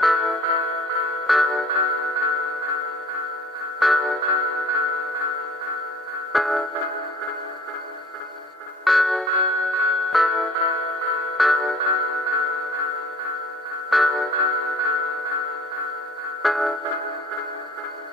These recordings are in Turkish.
Thank you.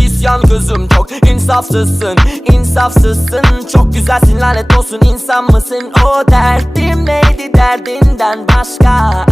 isyan gözüm çok insafsızsın insafsızsın. Çok güzelsin lanet olsun insan mısın? O derdim neydi derdinden başka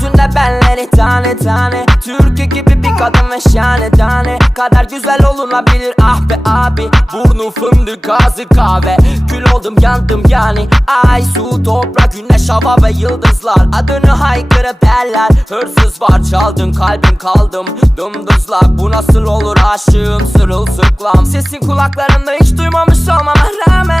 Yüzünde benleri tane tane. Türkiye gibi bir kadın ve şahane tane. Kadar güzel olunabilir ah be abi. Burnu fındık ağzı kahve. Kül oldum yandım yani. Ay su toprak güneş hava ve yıldızlar. Adını haykırıp derler Hırsız var çaldın kalbim kaldım. Dımdızlak bu nasıl olur? Aşığım sırılsıklam. Sesin kulaklarımda hiç duymamış olmama rağmen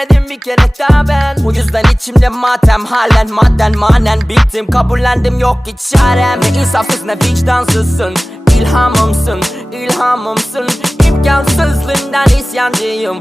göremedim bir kere daha ben. Bu yüzden içimde matem halen madden manen Bittim. Kabullendim yok ki çarem. Ne insafsız ne vicdansızsın. İlhamımsın, ilhamımsın. İmkansızlığından isyancıyım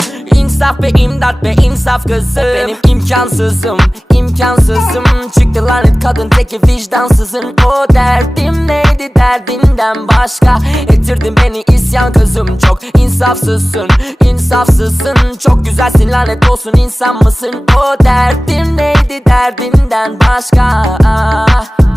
İnsaf ve imdat ve insaf kızım Benim imkansızım, imkansızım. Çıktı lanet kadın teki vicdansızın. O derdim neydi derdinden başka? Ettirdin beni isyan kızım Çok insafsızsın, insafsızsın Çok güzelsin lanet olsun insan mısın? O derdim neydi derdinden başka?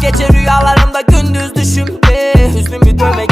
Gece rüyalarımda gündüz düşümde Hüznümü dövme gibi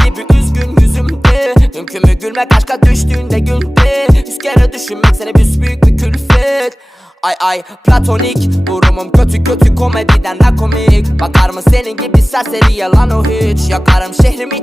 üzgün yüzümde Gülmek aşka düştüğünde günde Yüz kere düşünmek seni büyük bir külfet. Ay ay platonik Durumum kötü kötü komediden de komik. Bakar mı senin gibi serseri yalan o hiç. Yakarım şehrimi